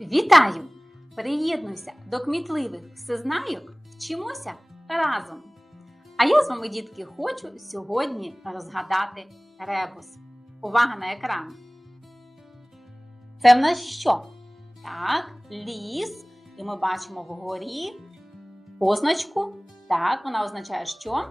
Вітаю! Приєднуйся до кмітливих всезнайок, вчимося разом. А я з вами, дітки, хочу сьогодні розгадати ребус. Увага на екран. Це в нас що? Так, ліс. І ми бачимо вгорі позначку. Так, вона означає, що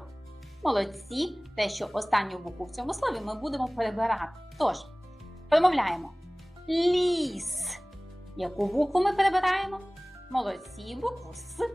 молодці, те, що останню букву в цьому слові ми будемо перебирати. Тож, промовляємо ліс. Яку букву ми перебираємо? Молодці, букву С.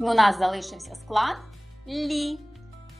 І у нас залишився склад лі.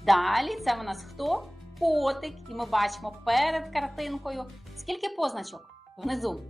Далі це у нас хто? Котик. І ми бачимо перед картинкою. Скільки позначок? Внизу.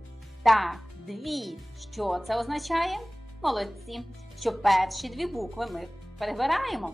Так, дві. Що це означає? Молодці. Що перші дві букви ми перебираємо.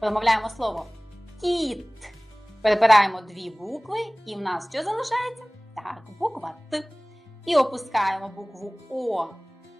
Промовляємо слово кіт. Перебираємо дві букви, і в нас що залишається? Так, буква Т. І опускаємо букву О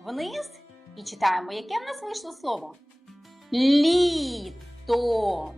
вниз і читаємо, яке в нас вийшло слово. Літо.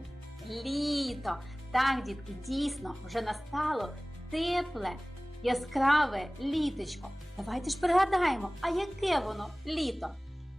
Літо. Так, дітки, дійсно, вже настало тепле, яскраве літочко. Давайте ж пригадаємо, а яке воно літо?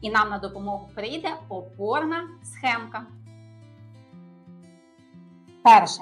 І нам на допомогу прийде опорна схемка. Перше.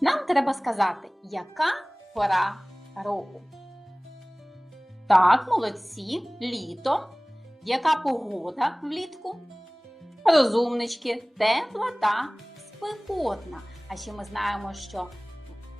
Нам треба сказати, яка пора року. Так, молодці, літо. Яка погода влітку? Розумнички, тепла та спекотна. А ще ми знаємо, що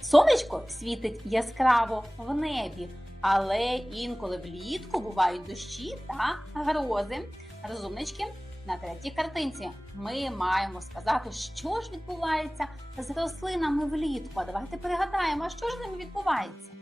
сонечко світить яскраво в небі, але інколи влітку бувають дощі та грози. Розумнички, на третій картинці ми маємо сказати, що ж відбувається з рослинами влітку. А давайте пригадаємо, що ж ними відбувається.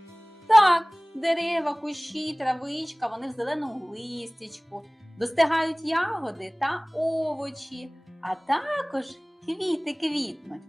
Так, дерева, кущі, травичка, вони в зеленому листячку, достигають ягоди та овочі, а також квіти квітнуть.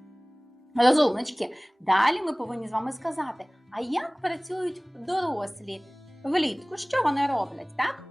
Розумнички, далі ми повинні з вами сказати, а як працюють дорослі влітку? Що вони роблять, так?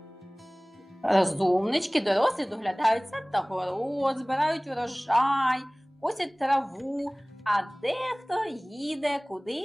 Розумнички, дорослі доглядають сад та город, збирають урожай, косять траву, а дехто їде куди?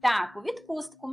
Так, у відпустку.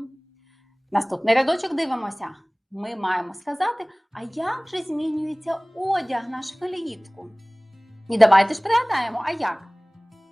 Наступний рядочок дивимося. Ми маємо сказати, а як же змінюється одяг наш влітку? І давайте ж пригадаємо, а як?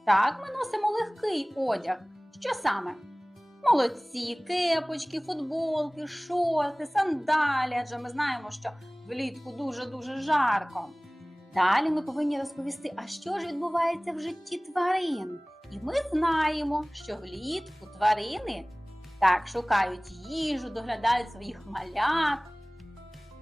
Так, ми носимо легкий одяг. Що саме? Молодці, кепочки, футболки, шорти, сандалі, адже ми знаємо, що влітку дуже-дуже жарко. Далі ми повинні розповісти, а що ж відбувається в житті тварин. І ми знаємо, що влітку тварини так шукають їжу, доглядають своїх малят.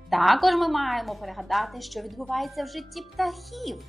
Також ми маємо пригадати, що відбувається в житті птахів.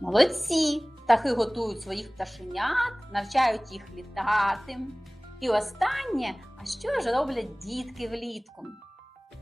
Молодці! Птахи готують своїх пташенят, навчають їх літати. І останнє, а що ж роблять дітки влітку?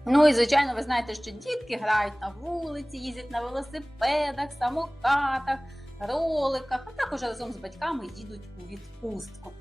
Ну і звичайно, ви знаєте, що дітки грають на вулиці, їздять на велосипедах, самокатах, роликах, а також разом з батьками їдуть у відпустку.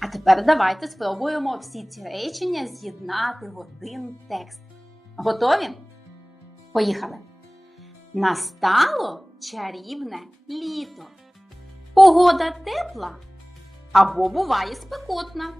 А тепер давайте спробуємо всі ці речення з'єднати в один текст. Готові? Поїхали! Настало чарівне літо. Погода тепла або буває спекотна.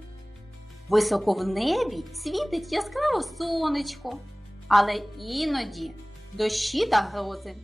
Високо в небі світить яскраво сонечко, але іноді дощі та грози.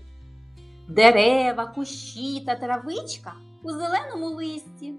Дерева, кущі та травичка у зеленому листі.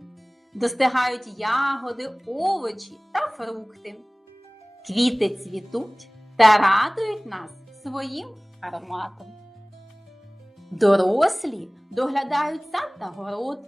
Достигають ягоди, овочі та фрукти. Квіти цвітуть та радують нас своїм ароматом. Дорослі доглядають сад та город,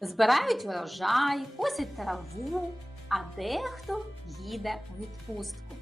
збирають урожай, косять траву, а дехто їде у відпустку.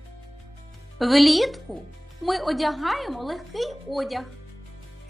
Влітку ми одягаємо легкий одяг,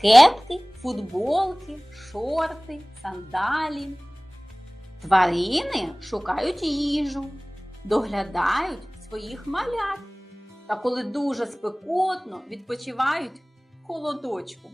кепки, футболки, шорти, сандалі. Тварини шукають їжу, доглядають своїх малят та коли дуже спекотно відпочивають в холодочку.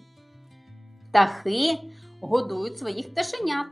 Птахи годують своїх пташенят,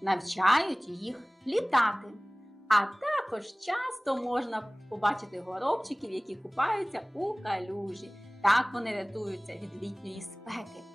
навчають їх літати. А також часто можна побачити горобчиків, які купаються у калюжі. Так вони рятуються від літньої спеки.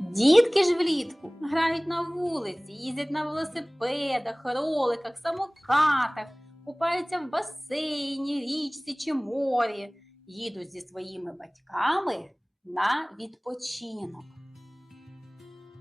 Дітки ж влітку грають на вулиці, їздять на велосипедах, роликах, самокатах, купаються в басейні, річці чи морі. їдуть зі своїми батьками на відпочинок.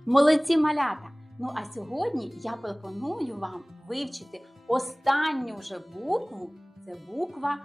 Молодці малята! Ну а сьогодні я пропоную вам вивчити останню вже букву це буква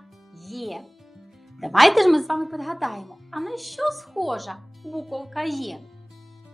Є. Давайте ж ми з вами пригадаємо, а на що схожа буковка Є?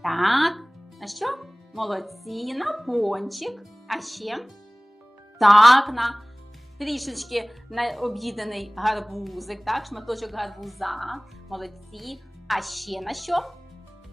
Так, на що? Молодці, на пончик, а ще так, на трішечки на об'їдений гарбузик, так, шматочок гарбуза, молодці. А ще на що?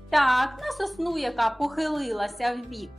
Так, на сосну, яка похилилася в бік.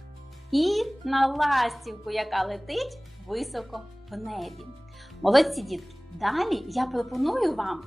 І на ластівку, яка летить високо в небі. Молодці дітки. Далі я пропоную вам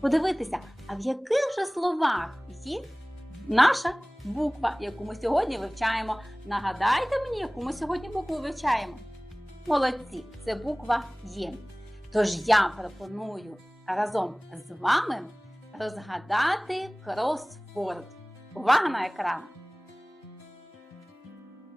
подивитися, а в яких же словах є наша буква, яку ми сьогодні вивчаємо. Нагадайте мені, яку ми сьогодні букву вивчаємо. Молодці, це буква Є. Тож я пропоную разом з вами розгадати кросфорд. Увага на екран.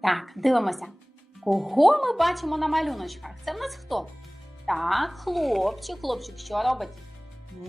Так, дивимося. Кого ми бачимо на малюночках? Це в нас хто? Так, хлопчик. Хлопчик що робить?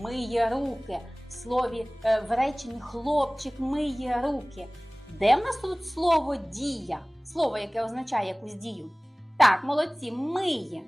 Миє руки. В слові е, в реченні хлопчик миє руки. Де в нас тут слово дія? Слово, яке означає якусь дію. Так, молодці, миє.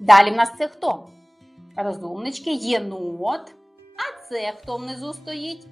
Далі в нас це хто? Розумнички, єнот. А це хто внизу стоїть?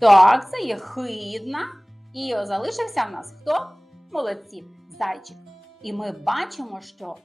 Так, це є хидна. І залишився в нас хто? Молодці, зайчик. І ми бачимо, що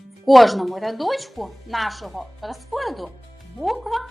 в кожному рядочку нашого кросфорду буква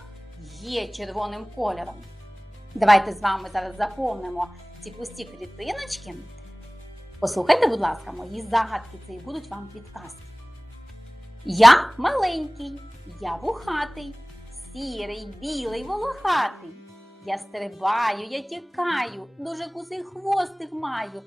є червоним кольором. Давайте з вами зараз заповнимо ці пусті клітиночки. Послухайте, будь ласка, мої загадки, це і будуть вам підказки. Я маленький, я вухатий, сірий, білий, волохатий. Я стрибаю, я тікаю, дуже кусий хвостик маю.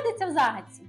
Йдеться в загадці?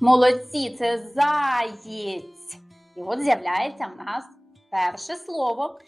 Молодці, це заєць. І от з'являється в нас перше слово.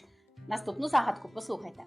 Наступну загадку послухайте.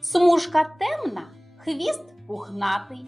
Смужка темна, хвіст пухнатий,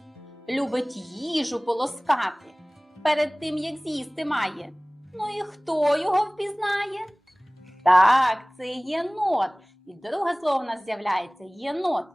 любить їжу полоскати. Перед тим, як з'їсти має. Ну і хто його впізнає? Так, це єнот. І друге слово в нас з'являється єнот.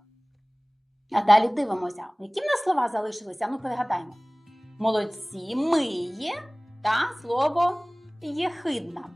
А далі дивимося, які в нас слова залишилися? Ну, пригадаємо. Молодці, миє та слово єхидна.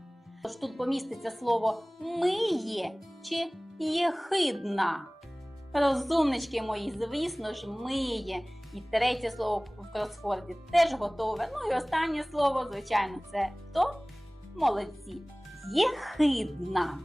Тож тут поміститься слово миє чи єхидна. Розумнички мої, звісно ж, миє. І третє слово в кросфорді теж готове. Ну і останнє слово, звичайно, це хто? Молодці. Єхидна.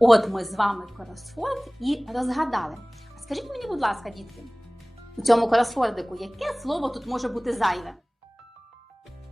От ми з вами кросфорд і розгадали. А скажіть мені, будь ласка, дітки, у цьому кросфордику яке слово тут може бути зайве?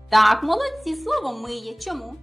Так, молодці, слово миє. Чому?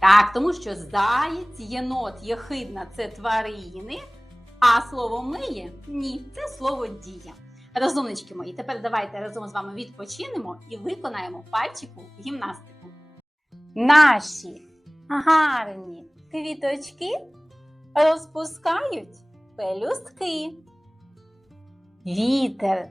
Так, тому що заєць, єнот, єхидна це тварини, а слово миє ні, це слово дія. Розумнички мої, тепер давайте разом з вами відпочинемо і виконаємо пальчику гімнастику. Наші гарні квіточки розпускають пелюстки. Вітер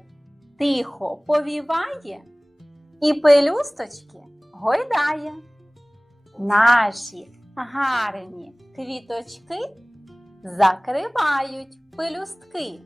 тихо повіває і пелюсточки гойдає. Наші гарні квіточки закривають пелюстки.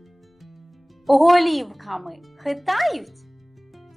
Голівками хитають,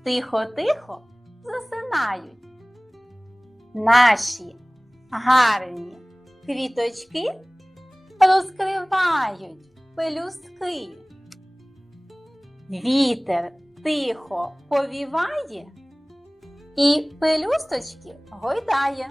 тихо-тихо засинають. Наші гарні квіточки розкривають пелюстки. Вітер тихо повіває і пелюсточки гойдає.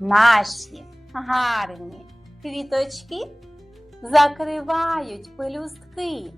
Наші гарні квіточки закривають пелюстки,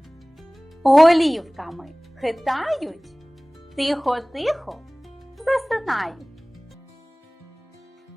голівками хитають, тихо-тихо засинають.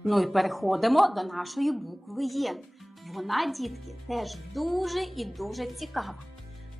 Ну і переходимо до нашої букви Є. Вона, дітки, теж дуже і дуже цікава.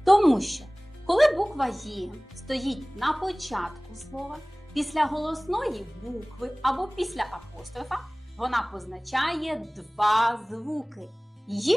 Тому що, коли буква Є стоїть на початку слова, після голосної букви або після апострофа, вона позначає два звуки Й,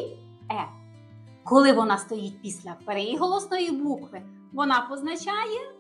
Е. Коли вона стоїть після приголосної букви, вона позначає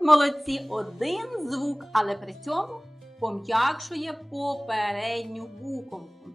молодці один звук, але при цьому пом'якшує попередню буковку.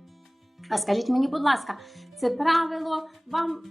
А скажіть мені, будь ласка, це правило вам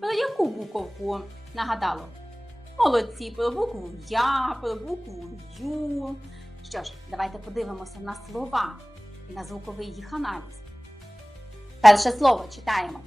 про яку буковку нагадало? Молодці, про букву Я, про букву Ю. Що ж, давайте подивимося на слова і на звуковий їх аналіз. Перше слово читаємо.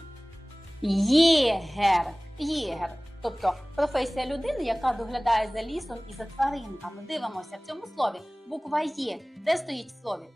Єгер. Єгер. Тобто професія людини, яка доглядає за лісом і за тваринками. Дивимося в цьому слові. Буква Є. Де стоїть в слові?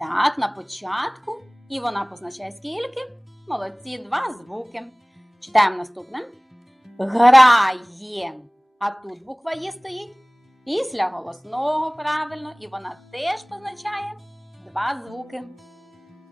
Так, на початку. І вона позначає скільки? Молодці, два звуки. Читаємо наступне. Грає. А тут буква Є стоїть після голосного правильно, і вона теж позначає два звуки.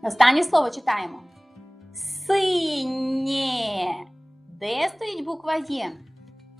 Останнє слово читаємо. Синє. Де стоїть буква Є?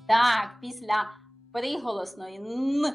Так, після приголосної Н.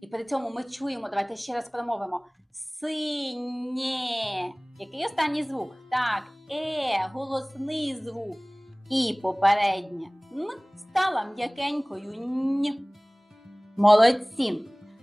І при цьому ми чуємо, давайте ще раз промовимо. Синє. Який останній звук? Так, е, голосний звук. І попереднє Н стала м'якенькою Н. Молодці.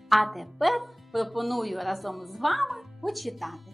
А тепер пропоную разом з вами почитати.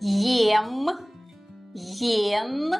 Єм, єн,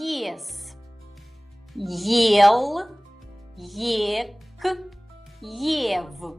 єс, єл, єк, єв,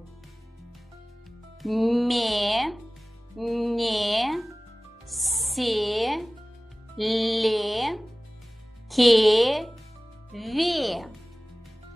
ме, не, се, ле, ке, ве.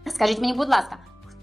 Скажіть мені, будь ласка,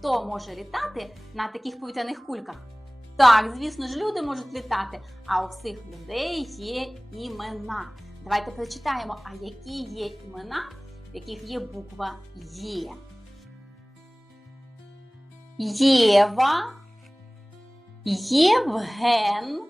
хто може літати на таких повітряних кульках? Так, звісно ж, люди можуть літати, а у всіх людей є імена. Давайте прочитаємо, а які є імена, в яких є буква Є. Єва, Євген,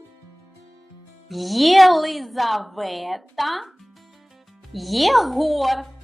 Єлизавета, Єгор.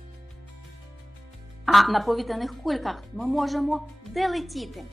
А на повітряних кульках ми можемо де летіти?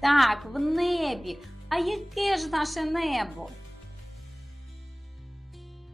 Так, в небі. А яке ж наше небо?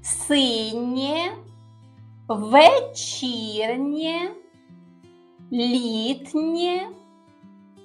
Синє, вечірнє, літнє,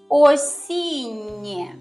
осіннє.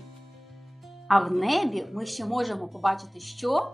А в небі ми ще можемо побачити, що?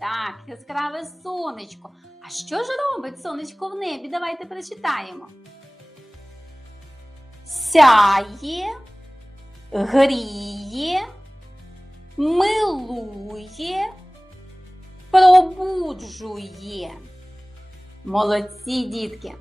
Так, яскраве сонечко. А що ж робить сонечко в небі? Давайте прочитаємо. Сяє, гріє, милує, пробуджує. Молодці дітки!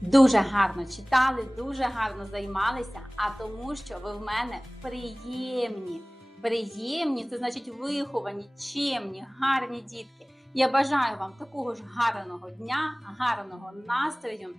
Дуже гарно читали, дуже гарно займалися, а тому, що ви в мене приємні. Приємні, це значить виховані, чемні, гарні дітки. Я бажаю вам такого ж гарного дня, гарного настрою,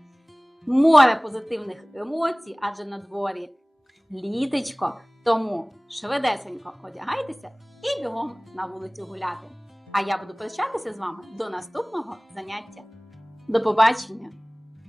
море позитивних емоцій, адже на дворі літочко. Тому швидесенько одягайтеся і бігом на вулицю гуляти. А я буду прощатися з вами до наступного заняття. До побачення!